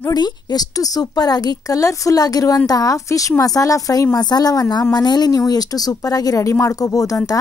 ನೋಡಿ, ಎಷ್ಟು ಸೂಪರ್ ಆಗಿ ಕಲರ್ಫುಲ್ ಆಗಿರುವಂತಹ ಫಿಶ್ ಮಸಾಲ ಫ್ರೈ ಮಸಾಲವನ್ನು ಮನೆಯಲ್ಲಿ ನೀವು ಎಷ್ಟು ಸೂಪರ್ ಆಗಿ ರೆಡಿ ಮಾಡ್ಕೋಬಹುದು ಅಂತ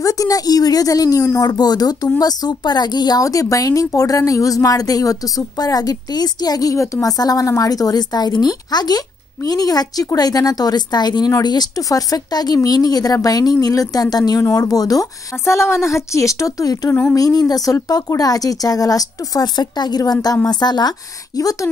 ಇವತ್ತಿನ ಈ ವಿಡಿಯೋದಲ್ಲಿ ನೀವು ನೋಡ್ಬೋದು. ತುಂಬ ಸೂಪರ್ ಆಗಿ, ಯಾವುದೇ ಬೈಂಡಿಂಗ್ ಪೌಡರನ್ನು ಯೂಸ್ ಮಾಡದೆ ಇವತ್ತು ಸೂಪರ್ ಆಗಿ ಟೇಸ್ಟಿಯಾಗಿ ಇವತ್ತು ಮಸಾಲವನ್ನು ಮಾಡಿ ತೋರಿಸ್ತಾ ಇದ್ದೀನಿ. ಹಾಗೆ ಮೀನಿಗೆ ಹಚ್ಚಿ ಕೂಡ ಇದನ್ನ ತೋರಿಸ್ತಾ ಇದ್ದೀನಿ. ನೋಡಿ, ಎಷ್ಟು ಪರ್ಫೆಕ್ಟ್ ಆಗಿ ಮೀನಿಗೆ ಇದರ ಬೈಂಡಿಂಗ್ ನಿಲ್ಲುತ್ತೆ ಅಂತ ನೀವು ನೋಡ್ಬೋದು. ಮಸಾಲವನ್ನ ಹಚ್ಚಿ ಎಷ್ಟೊತ್ತು ಇಟ್ಟರು ಮೀನಿಂದ ಸ್ವಲ್ಪ ಕೂಡ ಆಚೆ ಈಚಾಗಲ್ಲ ಅಷ್ಟು ಪರ್ಫೆಕ್ಟ್ ಆಗಿರುವಂತಹ ಮಸಾಲ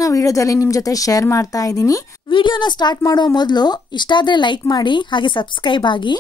ನಾ ವಿಡಿಯೋದಲ್ಲಿ ನಿಮ್ಮ ಜೊತೆ ಶೇರ್ ಮಾಡ್ತಾ ಇದ್ದೀನಿ. ವಿಡಿಯೋನ ಸ್ಟಾರ್ಟ್ ಮಾಡುವ ಮೊದಲು ಇಷ್ಟ ಆದ್ರೆ ಲೈಕ್ ಮಾಡಿ, ಹಾಗೆ ಸಬ್ಸ್ಕ್ರೈಬ್ ಆಗಿ.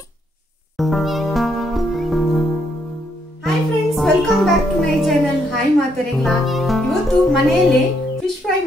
Hi friends welcome back to my channel hi ಇವತ್ತು ಮನೆಯಲ್ಲಿ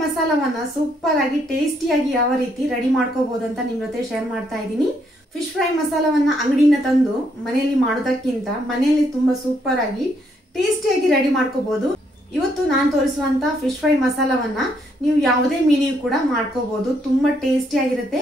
ಮಸಾಲವನ್ನ ಸೂಪರ್ ಆಗಿ ಟೇಸ್ಟಿಯಾಗಿ ಯಾವ ರೀತಿ ರೆಡಿ ಮಾಡ್ಕೋಬಹುದು ಅಂತ ನಿಮ್ ಜೊತೆ ಶೇರ್ ಮಾಡ್ತಾ ಇದ್ದೀನಿ. ಫಿಶ್ ಫ್ರೈ ಮಸಾಲವನ್ನ ಅಂಗಡಿಯಿಂದ ತಂದು ಮನೆಯಲ್ಲಿ ಮಾಡೋದಕ್ಕಿಂತ ಮನೆಯಲ್ಲಿ ತುಂಬಾ ಸೂಪರ್ ಆಗಿ ಟೇಸ್ಟಿಯಾಗಿ ರೆಡಿ ಮಾಡ್ಕೋಬಹುದು ಇವತ್ತು ನಾನು ತೋರಿಸುವಂತ ಫಿಶ್ ಫ್ರೈ ಮಸಾಲವನ್ನ ನೀವು ಯಾವುದೇ ಮೀನಿಗೂ ಕೂಡ ಮಾಡ್ಕೋಬಹುದು ತುಂಬಾ ಟೇಸ್ಟಿಯಾಗಿರುತ್ತೆ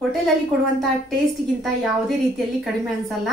ಹೋಟೆಲ್ ಅಲ್ಲಿ ಕೊಡುವಂತ ಟೇಸ್ಟ್ಗಿಂತ ಯಾವುದೇ ರೀತಿಯಲ್ಲಿ ಕಡಿಮೆ ಅನ್ಸಲ್ಲ.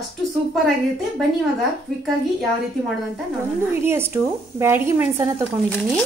ಅಷ್ಟು ಸೂಪರ್ ಆಗಿರುತ್ತೆ. ಬನ್ನಿ ಇವಾಗ ಕ್ವಿಕ್ ಆಗಿ ಯಾವ ರೀತಿ ಮಾಡೋದಂತ ಒಂದು ಹಿಡಿಯಷ್ಟು ಬ್ಯಾಡಗಿ ಮೆಣಸನ್ನ ತಗೊಂಡಿದ್ದೀನಿ.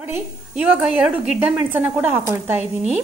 ನೋಡಿ, ಇವಾಗ ಎರಡು ಗಿಡ್ಡ ಮೆಣಸನ್ನ ಕೂಡ ಹಾಕೊಳ್ತಾ ಇದ್ದೀನಿ.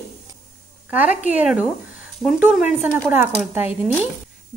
ಖಾರಕ್ಕೆ ಎರಡು ಗುಂಟೂರು ಮೆಣಸನ್ನ ಕೂಡ ಹಾಕೊಳ್ತಾ ಇದ್ದೀನಿ.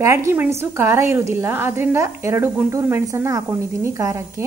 ಬ್ಯಾಡ್ಗಿ ಮೆಣಸು ಖಾರ ಇರುವುದಿಲ್ಲ ಆದ್ದರಿಂದ ಎರಡು ಗುಂಟೂರು ಮೆಣಸನ್ನ ಹಾಕೊಂಡಿದ್ದೀನಿ ಖಾರಕ್ಕೆ.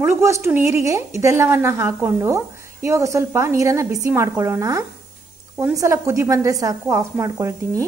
ಮುಳುಗುವಷ್ಟು ನೀರಿಗೆ ಇದೆಲ್ಲವನ್ನ ಹಾಕೊಂಡು ಇವಾಗ ಸ್ವಲ್ಪ ನೀರನ್ನು ಬಿಸಿ ಮಾಡ್ಕೊಳ್ಳೋಣ. ಒಂದ್ಸಲ ಕುದಿ ಬಂದರೆ ಸಾಕು, ಆಫ್ ಮಾಡ್ಕೊಳ್ತೀನಿ.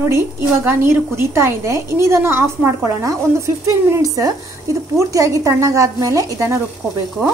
ನೋಡಿ, ಇವಾಗ ನೀರು ಕುದೀತಾ ಇದೆ. ಇನ್ನು ಇದನ್ನು ಆಫ್ ಮಾಡ್ಕೊಳ್ಳೋಣ. ಒಂದು ಫಿಫ್ಟೀನ್ ಮಿನಿಟ್ಸ್ ಇದು ಪೂರ್ತಿಯಾಗಿ ತಣ್ಣಗಾದ ಮೇಲೆ ಇದನ್ನ ರುಬ್ಕೋಬೇಕು.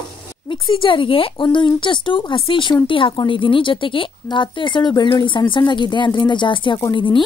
ಮಿಕ್ಸಿ ಜಾರಿಗೆ ಒಂದು ಇಂಚಷ್ಟು ಹಸಿ ಶುಂಠಿ ಹಾಕೊಂಡಿದ್ದೀನಿ. ಜೊತೆಗೆ ಒಂದು ಹತ್ತು ಎಸಳು ಬೆಳ್ಳುಳ್ಳಿ ಸಣ್ಣ ಸಣ್ಣದಾಗಿದೆ, ಅದರಿಂದ ಜಾಸ್ತಿ ಹಾಕೊಂಡಿದ್ದೀನಿ.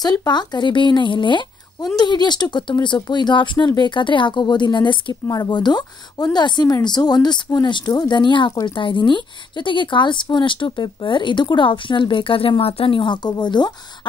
ಸ್ವಲ್ಪ ಕರಿಬೇವಿನ ಎಲೆ ಒಂದು ಹಿಡಿಯಷ್ಟು ಕೊತ್ತಂಬರಿ ಸೊಪ್ಪು, ಇದು ಆಪ್ಷನಲ್ ಬೇಕಾದರೆ ಹಾಕೋಬೋದು, ಇಲ್ಲಾಂದರೆ ಸ್ಕಿಪ್ ಮಾಡ್ಬೋದು. ಒಂದು ಹಸಿಮೆಣಸು ಒಂದು ಸ್ಪೂನಷ್ಟು ಧನಿಯಾ ಹಾಕೊಳ್ತಾ ಇದ್ದೀನಿ. ಜೊತೆಗೆ ಕಾಲು ಸ್ಪೂನಷ್ಟು ಪೆಪ್ಪರ್ ಇದು ಕೂಡ ಆಪ್ಷನಲ್ ಬೇಕಾದರೆ ಮಾತ್ರ ನೀವು ಹಾಕೋಬೋದು.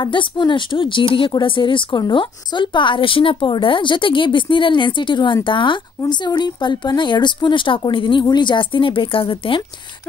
ಅರ್ಧ ಸ್ಪೂನಷ್ಟು ಜೀರಿಗೆ ಕೂಡ ಸೇರಿಸ್ಕೊಂಡು ಸ್ವಲ್ಪ ಅರಶಿನ ಪೌಡರ್ ಜೊತೆಗೆ ಬಿಸಿನೀರಲ್ಲಿ ನೆನೆಸಿಟ್ಟಿರುವಂತಹ ಹುಣಸೆ ಹುಳಿ ಪಲ್ಪನ ಎರಡು ಸ್ಪೂನಷ್ಟು ಹಾಕೊಂಡಿದ್ದೀನಿ. ಹುಳಿ ಜಾಸ್ತಿನೇ ಬೇಕಾಗುತ್ತೆ.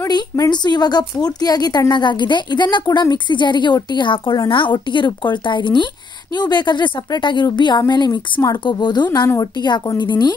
ನೋಡಿ, ಮೆಣಸು ಇವಾಗ ಪೂರ್ತಿಯಾಗಿ ತಣ್ಣಗಾಗಿದೆ. ಇದನ್ನ ಕೂಡ ಮಿಕ್ಸಿ ಜಾರಿಗೆ ಒಟ್ಟಿಗೆ ಹಾಕೊಳ್ಳೋಣ. ಒಟ್ಟಿಗೆ ರುಬ್ಕೊಳ್ತಾ ಇದ್ದೀನಿ. ನೀವು ಬೇಕಾದರೆ ಸಪ್ರೇಟ್ ಆಗಿ ರುಬ್ಬಿ ಆಮೇಲೆ ಮಿಕ್ಸ್ ಮಾಡ್ಕೋಬೋದು. ನಾನು ಒಟ್ಟಿಗೆ ಹಾಕೊಂಡಿದ್ದೀನಿ.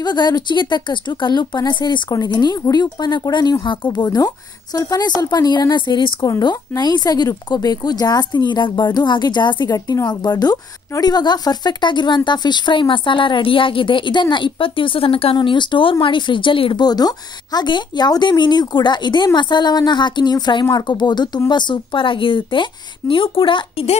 ಇವಾಗ ರುಚಿಗೆ ತಕ್ಕಷ್ಟು ಕಲ್ಲುಪ್ಪನ್ನ ಸೇರಿಸ್ಕೊಂಡಿದ್ದೀನಿ. ಹುಡಿ ಉಪ್ಪನ್ನ ಕೂಡ ನೀವು ಹಾಕೋಬೋದು. ಸ್ವಲ್ಪನೇ ಸ್ವಲ್ಪ ನೀರನ್ನು ಸೇರಿಸ್ಕೊಂಡು ನೈಸಾಗಿ ರುಬ್ಕೋಬೇಕು. ಜಾಸ್ತಿ ನೀರಾಗಬಾರ್ದು, ಹಾಗೆ ಜಾಸ್ತಿ ಗಟ್ಟಿನೂ ಆಗಬಾರ್ದು. ನೋಡಿ ಇವಾಗ ಪರ್ಫೆಕ್ಟ್ ಆಗಿರುವಂಥ ಫಿಶ್ ಫ್ರೈ ಮಸಾಲ ರೆಡಿಯಾಗಿದೆ ಇದನ್ನು ಇಪ್ಪತ್ತು ದಿವಸ ತನಕ ನೀವು ಸ್ಟೋರ್ ಮಾಡಿ ಫ್ರಿಜ್ಜಲ್ಲಿ ಇಡ್ಬೋದು. ಹಾಗೆ ಯಾವುದೇ ಮೀನಿಗೂ ಕೂಡ ಇದೇ ಮಸಾಲವನ್ನು ಹಾಕಿ ನೀವು ಫ್ರೈ ಮಾಡ್ಕೋಬೋದು. ತುಂಬ ಸೂಪರ್ ಆಗಿರುತ್ತೆ. ನೀವು ಕೂಡ ಇದೇ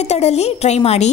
ಮೆಥಡಲ್ಲಿ ಟ್ರೈ ಮಾಡಿ.